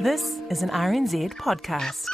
This is an RNZ podcast.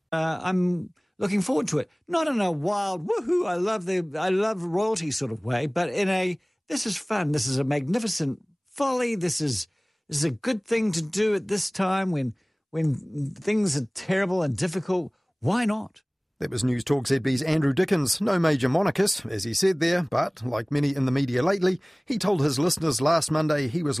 Uh, I'm looking forward to it. Not in a wild woohoo, I love the I love royalty sort of way, but in a this is fun. This is a magnificent folly. This is this is a good thing to do at this time when when things are terrible and difficult. Why not? That was News Talk ZB's Andrew Dickens, no major monarchist, as he said there, but like many in the media lately, he told his listeners last Monday he was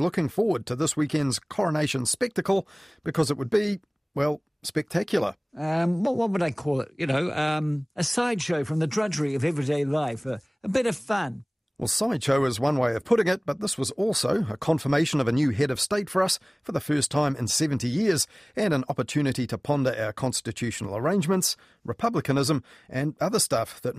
looking forward to this weekend's coronation spectacle because it would be, well, spectacular. Um, what, what would I call it? You know, um, a sideshow from the drudgery of everyday life, a, a bit of fun. Well, sideshow is one way of putting it, but this was also a confirmation of a new head of state for us for the first time in 70 years, and an opportunity to ponder our constitutional arrangements, republicanism, and other stuff that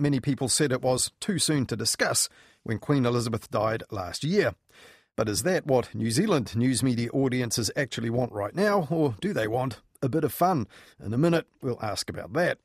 many people said it was too soon to discuss when Queen Elizabeth died last year. But is that what New Zealand news media audiences actually want right now, or do they want a bit of fun? In a minute, we'll ask about that.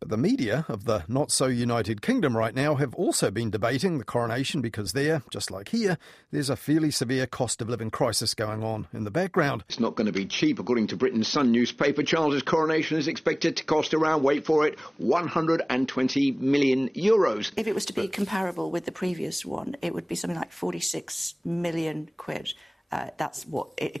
But the media of the not so United Kingdom right now have also been debating the coronation because there, just like here, there's a fairly severe cost of living crisis going on in the background. It's not going to be cheap. According to Britain's Sun newspaper, Charles's coronation is expected to cost around, wait for it, 120 million euros. If it was to be comparable with the previous one, it would be something like 46 million quid. Uh, that's what it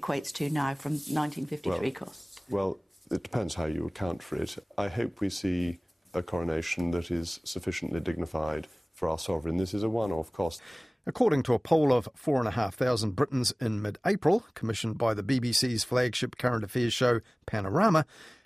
equates to now from 1953 well, costs. Well, it depends how you account for it. I hope we see a coronation that is sufficiently dignified for our sovereign. This is a one off cost. According to a poll of 4,500 Britons in mid April, commissioned by the BBC's flagship current affairs show Panorama,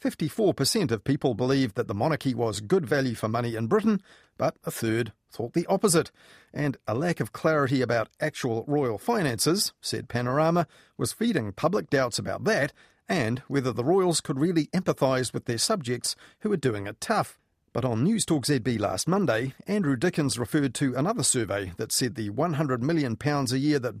54% of people believed that the monarchy was good value for money in Britain, but a third thought the opposite. And a lack of clarity about actual royal finances, said Panorama, was feeding public doubts about that and whether the royals could really empathise with their subjects who were doing it tough. But on News Talk ZB last Monday, Andrew Dickens referred to another survey that said the £100 million a year that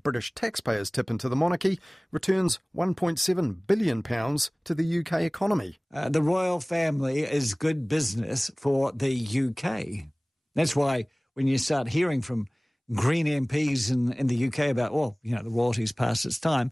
British taxpayers tip into the monarchy returns £1.7 billion to the UK economy. Uh, the royal family is good business for the UK. That's why when you start hearing from Green MPs in, in the UK about, well, you know, the royalty's past its time,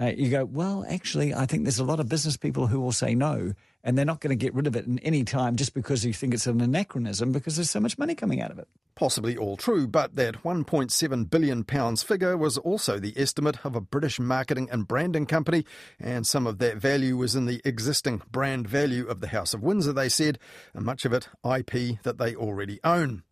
uh, you go, well, actually, I think there's a lot of business people who will say no, and they're not going to get rid of it in any time just because you think it's an anachronism because there's so much money coming out of it. Possibly all true, but that £1.7 billion figure was also the estimate of a British marketing and branding company, and some of that value was in the existing brand value of the House of Windsor, they said, and much of it IP that they already own.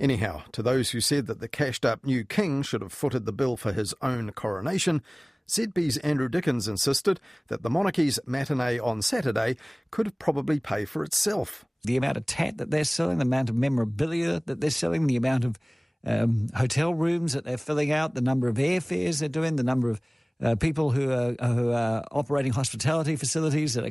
Anyhow, to those who said that the cashed up new king should have footed the bill for his own coronation, ZB's Andrew Dickens insisted that the monarchy's matinee on Saturday could probably pay for itself. The amount of tat that they're selling, the amount of memorabilia that they're selling, the amount of um, hotel rooms that they're filling out, the number of airfares they're doing, the number of uh, people who are, who are operating hospitality facilities that are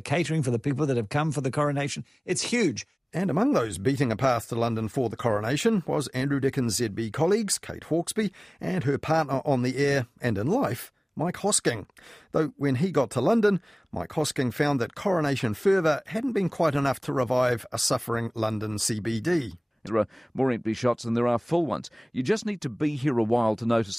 catering for the people that have come for the coronation. It's huge. And among those beating a path to London for the coronation was Andrew Dickens' ZB colleagues, Kate Hawkesby, and her partner on the air and in life, Mike Hosking. Though when he got to London, Mike Hosking found that coronation fervour hadn't been quite enough to revive a suffering London CBD. There are more empty shots than there are full ones. You just need to be here a while to notice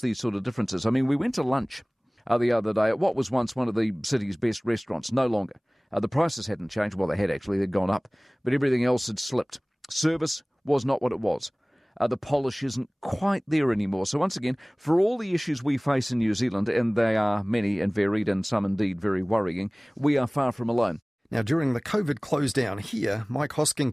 these sort of differences. I mean, we went to lunch uh, the other day at what was once one of the city's best restaurants, no longer. Uh, the prices hadn't changed. Well, they had actually, they'd gone up, but everything else had slipped. Service was not what it was uh, the polish isn't quite there anymore. So, once again, for all the issues we face in New Zealand, and they are many and varied, and some indeed very worrying, we are far from alone. Now, during the COVID close down here, Mike Hosking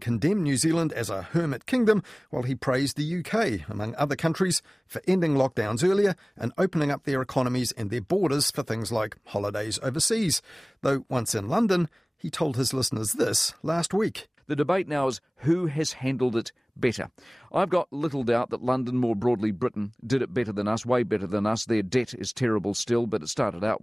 condemned New Zealand as a hermit kingdom while he praised the UK, among other countries, for ending lockdowns earlier and opening up their economies and their borders for things like holidays overseas. Though once in London, he told his listeners this last week. The debate now is who has handled it better. I've got little doubt that London, more broadly Britain, did it better than us, way better than us. Their debt is terrible still, but it started out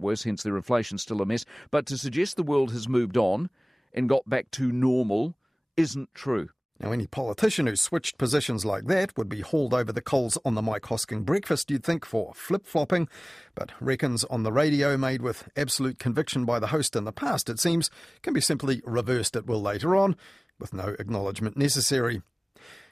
worse, hence their inflation's still a mess. But to suggest the world has moved on and got back to normal isn't true. Now, any politician who switched positions like that would be hauled over the coals on the Mike Hosking breakfast, you'd think, for flip flopping. But reckons on the radio made with absolute conviction by the host in the past, it seems, can be simply reversed at will later on with no acknowledgement necessary.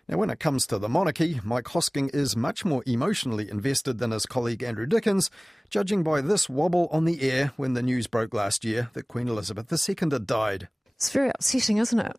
Now, when it comes to the monarchy, Mike Hosking is much more emotionally invested than his colleague Andrew Dickens, judging by this wobble on the air when the news broke last year that Queen Elizabeth II had died. It's very upsetting, isn't it?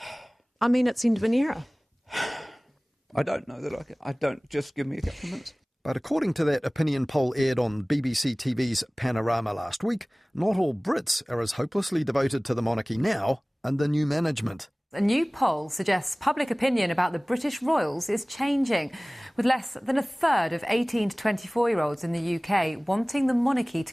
I mean, it's end of an era. I don't know that I can. I don't. Just give me a couple of minutes. But according to that opinion poll aired on BBC TV's Panorama last week, not all Brits are as hopelessly devoted to the monarchy now under new management. A new poll suggests public opinion about the British royals is changing, with less than a third of 18 to 24 year olds in the UK wanting the monarchy to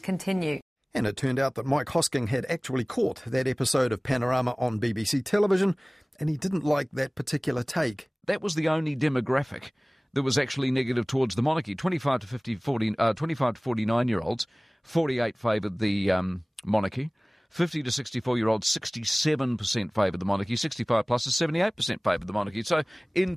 continue. And it turned out that Mike Hosking had actually caught that episode of Panorama on BBC television, and he didn't like that particular take. That was the only demographic that was actually negative towards the monarchy. 25 to 50, 40, uh, 25 to 49 year olds, 48 favoured the um, monarchy. 50 to 64 year olds, 67% favoured the monarchy. 65 plus is 78% favoured the monarchy. So, in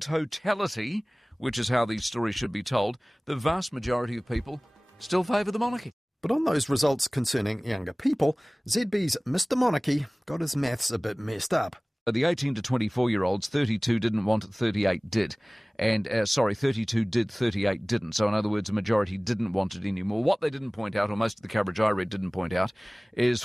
totality, which is how these stories should be told, the vast majority of people still favour the monarchy. But on those results concerning younger people, ZB's Mr. Monarchy got his maths a bit messed up. The 18 to 24 year olds, 32 didn't want it, 38 did. And, uh, sorry, 32 did, 38 didn't. So, in other words, a majority didn't want it anymore. What they didn't point out, or most of the coverage I read didn't point out, is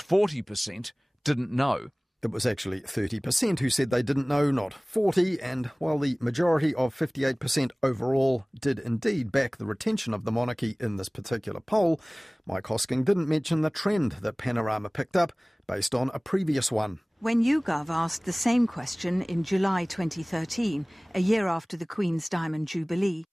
40% didn't know. It was actually 30% who said they didn't know, not 40, and while the majority of 58% overall did indeed back the retention of the monarchy in this particular poll, Mike Hosking didn't mention the trend that Panorama picked up based on a previous one. When YouGov asked the same question in July 2013, a year after the Queen's Diamond Jubilee,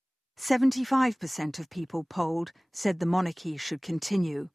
75% of people polled said the monarchy should continue,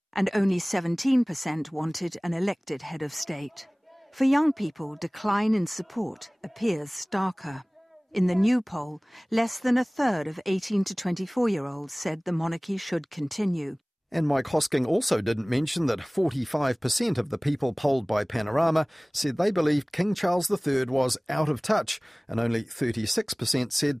and only 17% wanted an elected head of state. For young people, decline in support appears starker. In the new poll, less than a third of 18 to 24 year olds said the monarchy should continue. And Mike Hosking also didn't mention that 45% of the people polled by Panorama said they believed King Charles III was out of touch, and only 36% said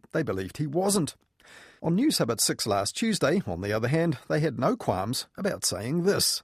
they believed he wasn't. On Newshub at 6 last Tuesday, on the other hand, they had no qualms about saying this.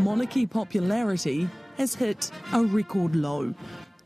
Monarchy popularity has hit a record low.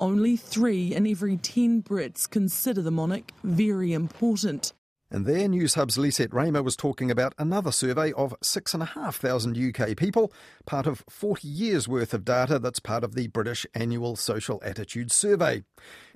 Only three in every 10 Brits consider the monarch very important. And there, Newshub's Lisette Reymer was talking about another survey of 6,500 UK people, part of 40 years' worth of data that's part of the British Annual Social Attitude Survey.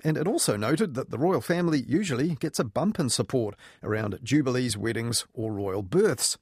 And it also noted that the royal family usually gets a bump in support around jubilees, weddings, or royal births.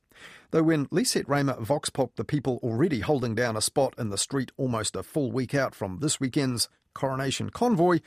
Though when Lisette Reymer vox popped the people already holding down a spot in the street almost a full week out from this weekend's coronation convoy,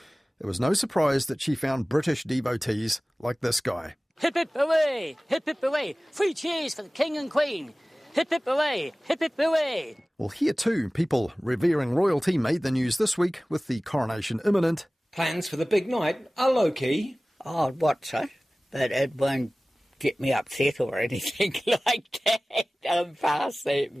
there was no surprise that she found British devotees like this guy. Hip hip away! Hip hip away! Three cheers for the King and Queen! Hip hip away! Hip hip away! Well, here too, people revering royalty made the news this week with the coronation imminent. Plans for the big night are low key. Oh, I'd watch it, but it won't get me upset or anything like that. I'm past that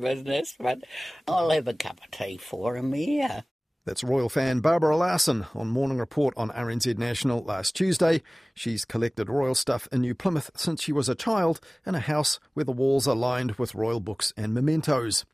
business, but I'll have a cup of tea for him, yeah. That's royal fan Barbara Larson on Morning Report on RNZ National last Tuesday. She's collected royal stuff in New Plymouth since she was a child in a house where the walls are lined with royal books and mementos.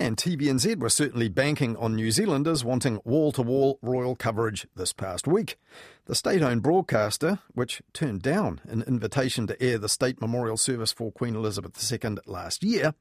And TVNZ were certainly banking on New Zealanders wanting wall to wall royal coverage this past week. The state owned broadcaster, which turned down an invitation to air the state memorial service for Queen Elizabeth II last year,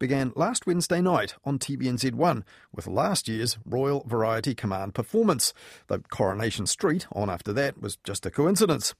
began last Wednesday night on TVNZ1 with last year's Royal Variety Command performance. The Coronation Street on after that was just a coincidence.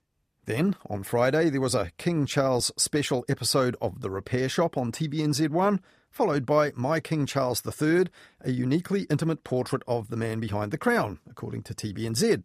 Then, on Friday, there was a King Charles special episode of The Repair Shop on TVNZ1, followed by My King Charles III, a uniquely intimate portrait of the man behind the crown, according to TVNZ.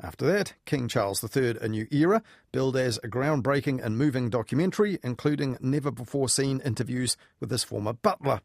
After that, King Charles III, A New Era, billed as a groundbreaking and moving documentary, including never before seen interviews with his former butler.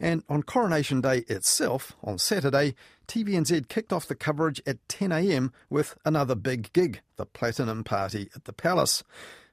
And on Coronation Day itself, on Saturday, TVNZ kicked off the coverage at 10am with another big gig, the Platinum Party at the Palace.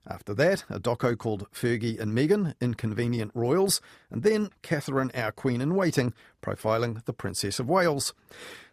After that, a doco called Fergie and Meghan, Inconvenient Royals, and then Catherine, Our Queen in Waiting, profiling the Princess of Wales.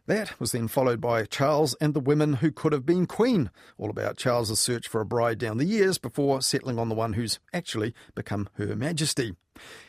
That was then followed by Charles and the Women Who Could Have Been Queen, all about Charles's search for a bride down the years before settling on the one who's actually become Her Majesty.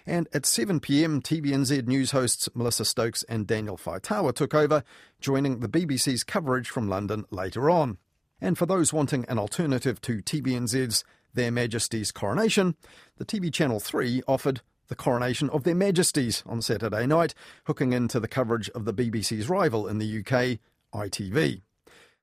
And at 7pm, TVNZ news hosts Melissa Stokes and Daniel Faitaua took over, joining the BBC's coverage from London later on. And for those wanting an alternative to TVNZ's Their Majesty's Coronation, the TV Channel 3 offered the coronation of Their Majesties on Saturday night, hooking into the coverage of the BBC's rival in the UK, ITV.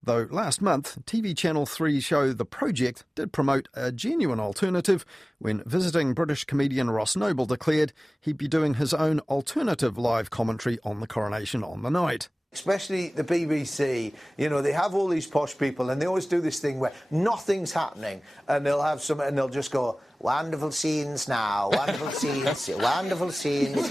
Though last month, TV Channel 3 show The Project did promote a genuine alternative when visiting British comedian Ross Noble declared he'd be doing his own alternative live commentary on the coronation on the night especially the BBC, you know, they have all these posh people and they always do this thing where nothing's happening and they'll have some and they'll just go, wonderful scenes now, wonderful scenes, wonderful scenes,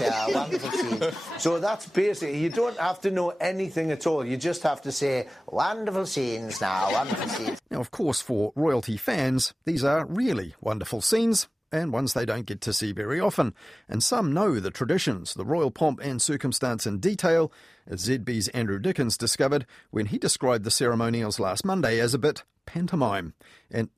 yeah, wonderful scenes. So that's basically, you don't have to know anything at all. You just have to say, wonderful scenes now, wonderful scenes. Now, of course, for royalty fans, these are really wonderful scenes and ones they don't get to see very often. And some know the traditions, the royal pomp and circumstance in detail, as ZB's Andrew Dickens discovered when he described the ceremonials last Monday as a bit pantomime, and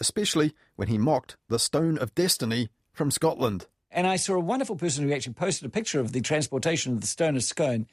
especially when he mocked the Stone of Destiny from Scotland. And I saw a wonderful person who actually posted a picture of the transportation of the Stone of Scone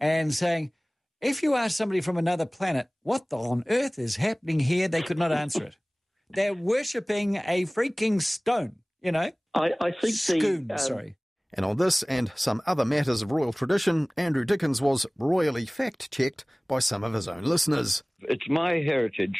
and saying, if you ask somebody from another planet, what the on earth is happening here, they could not answer it. They're worshipping a freaking stone. You know? I, I think Scoon, the. Um, sorry. And on this and some other matters of royal tradition, Andrew Dickens was royally fact checked by some of his own listeners. It's my heritage,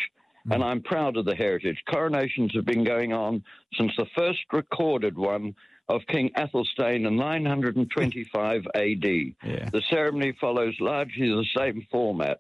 and I'm proud of the heritage. Coronations have been going on since the first recorded one of King Athelstan in 925 AD. Yeah. The ceremony follows largely the same format.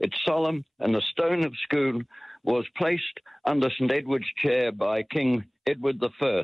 It's solemn, and the stone of Scone was placed under St Edward's chair by King Edward I.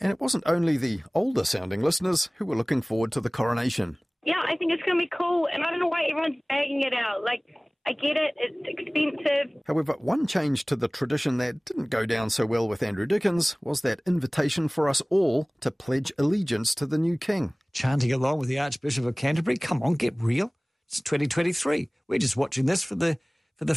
And it wasn't only the older sounding listeners who were looking forward to the coronation. Yeah, I think it's going to be cool, and I don't know why everyone's bagging it out. Like, I get it, it's expensive. However, one change to the tradition that didn't go down so well with Andrew Dickens was that invitation for us all to pledge allegiance to the new king. Chanting along with the Archbishop of Canterbury. Come on, get real. It's 2023. We're just watching this for the for the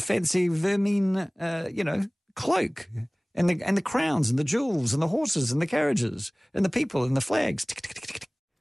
fancy vermine, uh, you know, cloak and the and the crowns and the jewels and the horses and the carriages and the people and the flags.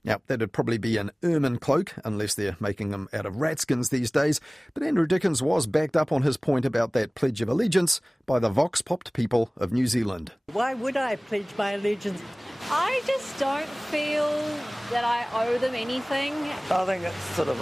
Now, that'd probably be an ermine cloak, unless they're making them out of ratskins these days. But Andrew Dickens was backed up on his point about that Pledge of Allegiance by the vox popped people of New Zealand. Why would I pledge my allegiance? I just don't feel that I owe them anything. I think it's sort of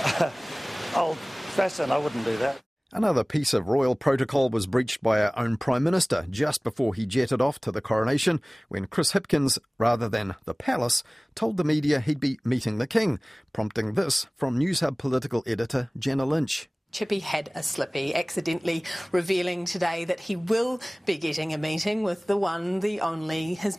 old fashioned. I wouldn't do that. Another piece of royal protocol was breached by our own Prime Minister just before he jetted off to the coronation when Chris Hipkins, rather than the palace, told the media he'd be meeting the King, prompting this from Newshub political editor Jenna Lynch. Chippy had a slippy, accidentally revealing today that he will be getting a meeting with the one, the only, His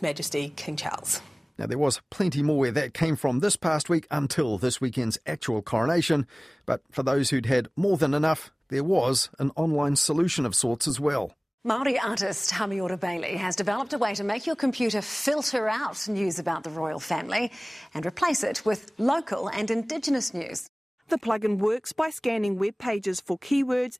Majesty King Charles. Now, there was plenty more where that came from this past week until this weekend's actual coronation, but for those who'd had more than enough, there was an online solution of sorts as well. Maori artist Hamiora Bailey has developed a way to make your computer filter out news about the royal family and replace it with local and Indigenous news. The plugin works by scanning web pages for keywords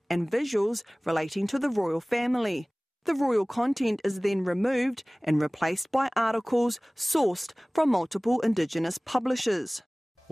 and visuals relating to the royal family. The royal content is then removed and replaced by articles sourced from multiple Indigenous publishers.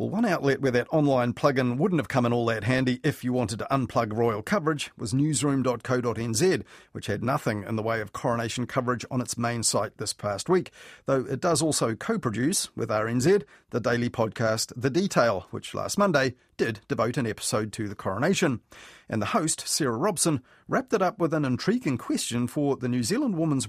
Well, one outlet where that online plugin wouldn't have come in all that handy if you wanted to unplug royal coverage was newsroom.co.nz, which had nothing in the way of coronation coverage on its main site this past week, though it does also co produce with RNZ the daily podcast The Detail, which last Monday did devote an episode to the coronation. And the host, Sarah Robson, wrapped it up with an intriguing question for the New Zealand Woman's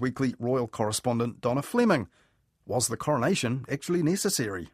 Weekly royal correspondent Donna Fleming. Was the coronation actually necessary?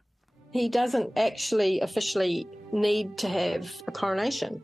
He doesn't actually officially need to have a coronation.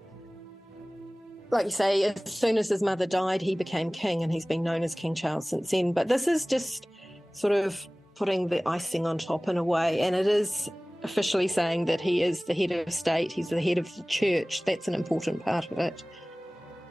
Like you say, as soon as his mother died, he became king and he's been known as King Charles since then. But this is just sort of putting the icing on top in a way. And it is officially saying that he is the head of state, he's the head of the church. That's an important part of it.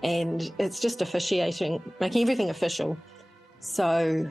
And it's just officiating, making everything official. So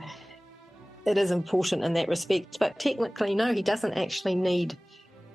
it is important in that respect. But technically, no, he doesn't actually need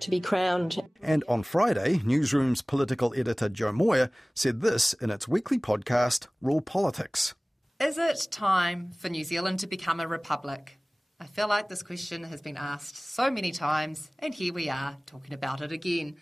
to be crowned. And on Friday, Newsroom's political editor Jo Moir said this in its weekly podcast, Raw Politics. Is it time for New Zealand to become a republic? I feel like this question has been asked so many times, and here we are talking about it again.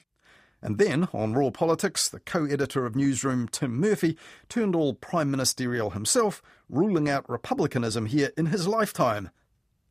And then, on Raw Politics, the co editor of Newsroom, Tim Murphy, turned all prime ministerial himself, ruling out republicanism here in his lifetime.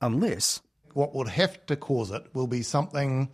Unless. What would have to cause it will be something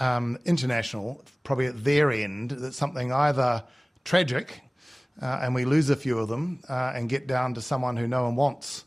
um, international, probably at their end, that's something either tragic, uh, and we lose a few of them, uh, and get down to someone who no one wants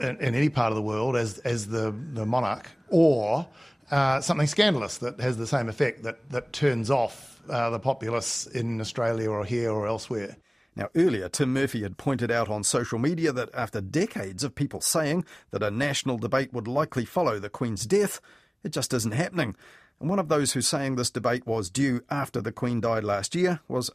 in, in any part of the world as, as the, the monarch, or uh, something scandalous that has the same effect that, that turns off uh, the populace in Australia or here or elsewhere. Now, earlier, Tim Murphy had pointed out on social media that after decades of people saying that a national debate would likely follow the Queen's death, it just isn't happening. And one of those who's saying this debate was due after the Queen died last year was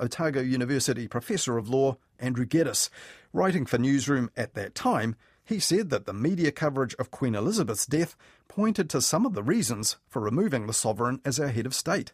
Otago University Professor of Law Andrew Geddis. Writing for Newsroom at that time, he said that the media coverage of Queen Elizabeth's death pointed to some of the reasons for removing the sovereign as our head of state.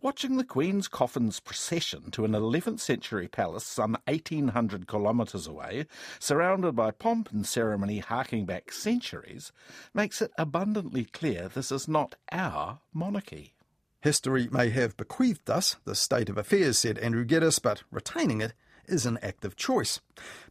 Watching the Queen's coffin's procession to an 11th century palace some 1800 kilometres away, surrounded by pomp and ceremony harking back centuries, makes it abundantly clear this is not our monarchy. History may have bequeathed us the state of affairs, said Andrew Geddis, but retaining it is an active choice.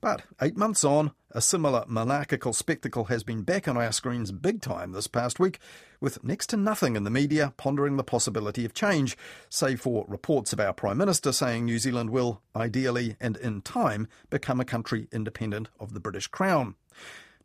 But eight months on, a similar monarchical spectacle has been back on our screens big time this past week, with next to nothing in the media pondering the possibility of change, save for reports of our Prime Minister saying New Zealand will, ideally and in time, become a country independent of the British Crown.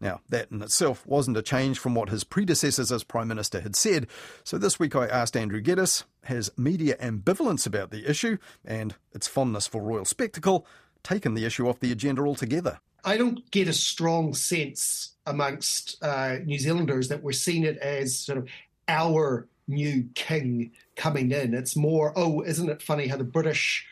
Now, that in itself wasn't a change from what his predecessors as Prime Minister had said, so this week I asked Andrew Geddis, has media ambivalence about the issue and its fondness for royal spectacle taken the issue off the agenda altogether? I don't get a strong sense amongst uh, New Zealanders that we're seeing it as sort of our new king coming in. It's more, oh, isn't it funny how the British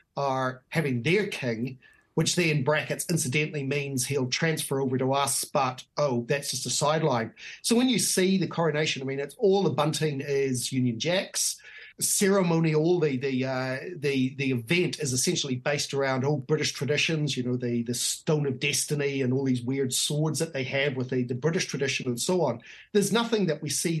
are having their king which then brackets incidentally means he'll transfer over to us, but oh, that's just a sideline. So when you see the coronation, I mean, it's all the bunting is Union Jacks. Ceremony, all the the uh, the the event is essentially based around old British traditions. You know, the the Stone of Destiny and all these weird swords that they have with the, the British tradition and so on. There's nothing that we see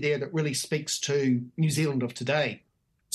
there that really speaks to New Zealand of today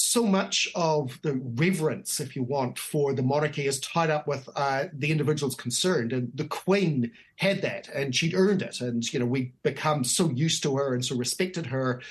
so much of the reverence, if you want, for the monarchy is tied up with uh, the individuals concerned. And the Queen had that, and she'd earned it. And, you know, we become so used to her and so respected her.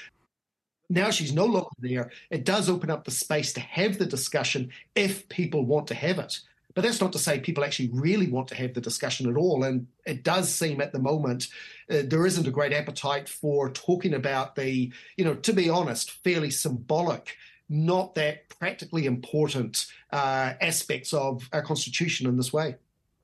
Now she's no longer there. It does open up the space to have the discussion if people want to have it. But that's not to say people actually really want to have the discussion at all. And it does seem at the moment uh, there isn't a great appetite for talking about the, you know, to be honest, fairly symbolic not that practically important uh, aspects of our constitution in this way.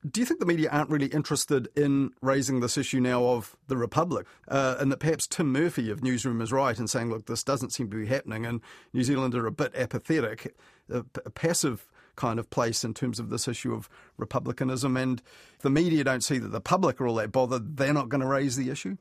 Do you think the media aren't really interested in raising this issue now of the Republic? Uh, and that perhaps Tim Murphy of Newsroom is right in saying, look, this doesn't seem to be happening, and New Zealand are a bit apathetic, a, a passive kind of place in terms of this issue of republicanism. And the media don't see that the public are all that bothered, they're not going to raise the issue?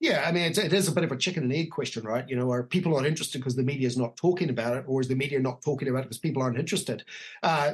Yeah, I mean, it's, it is a bit of a chicken and egg question, right? You know, are people not interested because the media is not talking about it, or is the media not talking about it because people aren't interested? Uh,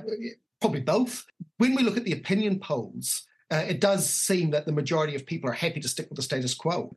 probably both. When we look at the opinion polls, uh, it does seem that the majority of people are happy to stick with the status quo.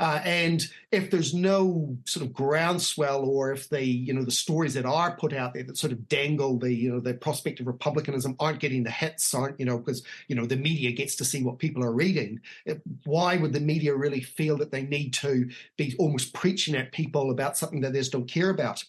Uh, and if there's no sort of groundswell, or if the you know the stories that are put out there that sort of dangle the you know the prospect of republicanism aren't getting the hits, aren't you know because you know the media gets to see what people are reading. It, why would the media really feel that they need to be almost preaching at people about something that they just don't care about?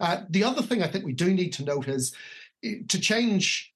Uh, the other thing I think we do need to note is eh, to change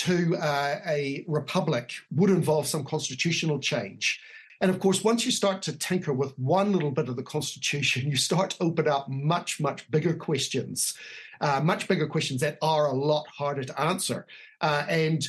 to uh, a republic would involve some constitutional change. And of course, once you start to tinker with one little bit of the Constitution, you start to open up much, much bigger questions, uh, much bigger questions that are a lot harder to answer. Uh, and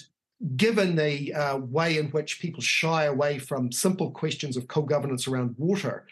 given the uh, way in which people shy away from simple questions of co governance around water,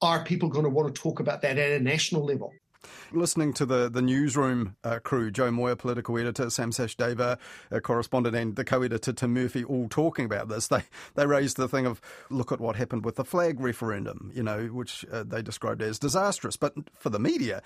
are people going to want to talk about that at a national level? Listening to the, the newsroom uh, crew, Jo Moir, political editor, Sam Sachdeva, uh, correspondent, and the co-editor Tim Murphy, all talking about this, they they raised the thing of look at what happened with the flag referendum, you know, which uh, they described as disastrous. But for the media,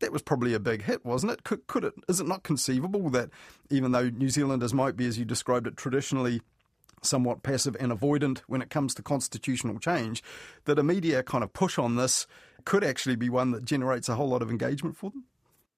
that was probably a big hit, wasn't it? Could, could it? Is it not conceivable that even though New Zealanders might be, as you described it, traditionally somewhat passive and avoidant when it comes to constitutional change, that a media kind of push on this could actually be one that generates a whole lot of engagement for them?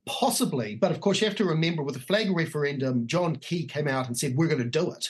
Possibly, but of course, you have to remember with the flag referendum, John Key came out and said, We're going to do it.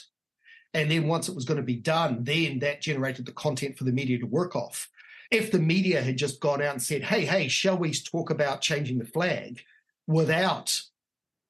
And then once it was going to be done, then that generated the content for the media to work off. If the media had just gone out and said, Hey, hey, shall we talk about changing the flag without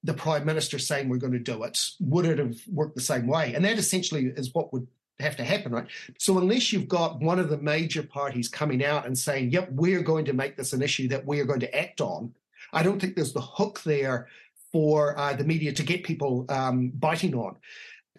the Prime Minister saying we're going to do it, would it have worked the same way? And that essentially is what would have to happen, right? So unless you've got one of the major parties coming out and saying, Yep, we're going to make this an issue that we are going to act on I don't think there's the hook there for uh, the media to get people um, biting on.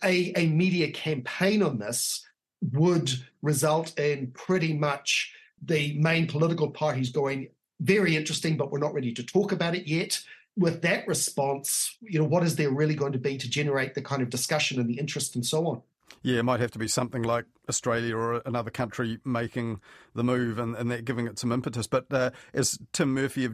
A, a media campaign on this would result in pretty much the main political parties going, very interesting, but we're not ready to talk about it yet. With that response, you know, what is there really going to be to generate the kind of discussion and the interest and so on? Yeah, it might have to be something like Australia or another country making the move and, and that giving it some impetus. But uh, as Tim Murphy of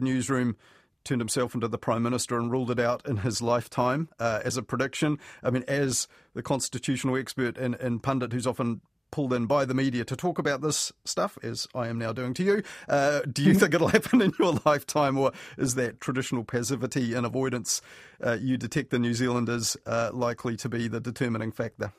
Newsroom turned himself into the Prime Minister and ruled it out in his lifetime uh, as a prediction. I mean, as the constitutional expert and, and, pundit who's often pulled in by the media to talk about this stuff, as I am now doing to you, uh, do you think it'll happen in your lifetime, or is that traditional passivity and avoidance uh, you detect in New Zealanders uh, likely to be the determining factor?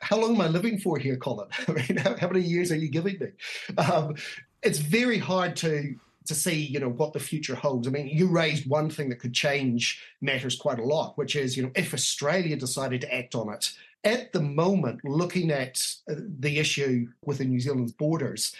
How long am I living for here, Colin? I mean, how, how many years are you giving me? Um, it's very hard to to see, you know, what the future holds. I mean, you raised one thing that could change matters quite a lot, which is, you know, if Australia decided to act on it. At the moment, looking at uh, the issue within New Zealand's borders,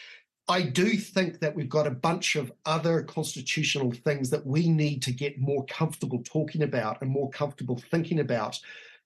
I do think that we've got a bunch of other constitutional things that we need to get more comfortable talking about and more comfortable thinking about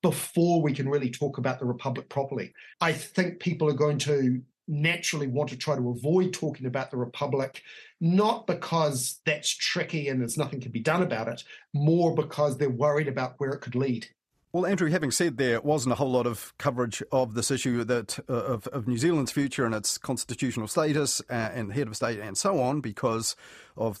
before we can really talk about the Republic properly. I think people are going to naturally want to try to avoid talking about the Republic, not because that's tricky and there's nothing can be done about it, more because they're worried about where it could lead. Well, Andrew, having said there wasn't a whole lot of coverage of this issue that uh, of, of, New Zealand's future and its constitutional status uh, and head of state and so on because of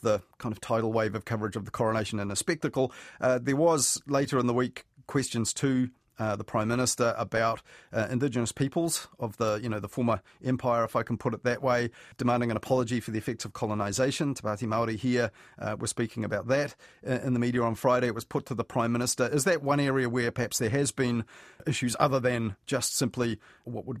the kind of tidal wave of coverage of the coronation and a spectacle. Uh, there was later in the week questions to uh, the Prime Minister about uh, Indigenous peoples of the, you know, the former empire, if I can put it that way, demanding an apology for the effects of colonisation. Te Pāti Māori here uh, were speaking about that in the media on Friday. It was put to the Prime Minister. Is that one area where perhaps there has been issues other than just simply what would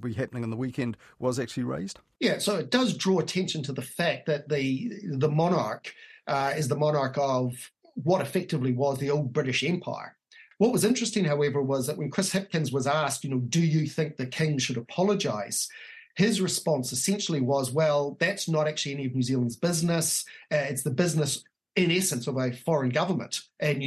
be happening in the weekend was actually raised? Yeah, so it does draw attention to the fact that the the monarch uh, is the monarch of what effectively was the old British Empire. What was interesting, however, was that when Chris Hipkins was asked, you know, do you think the king should apologise? His response essentially was, well, that's not actually any of New Zealand's business. Uh, it's the business, in essence, of a foreign government. And New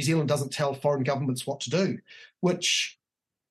Zealand doesn't tell foreign governments what to do, which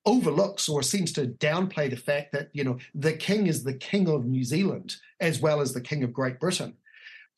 overlooks or seems to downplay the fact that, you know, the king is the king of New Zealand as well as the king of Great Britain.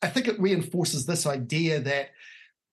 I think it reinforces this idea that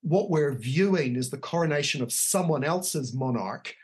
what we're viewing is the coronation of someone else's monarch,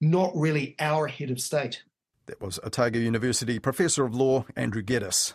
not really our head of state. That was Otago University Professor of Law Andrew Geddis.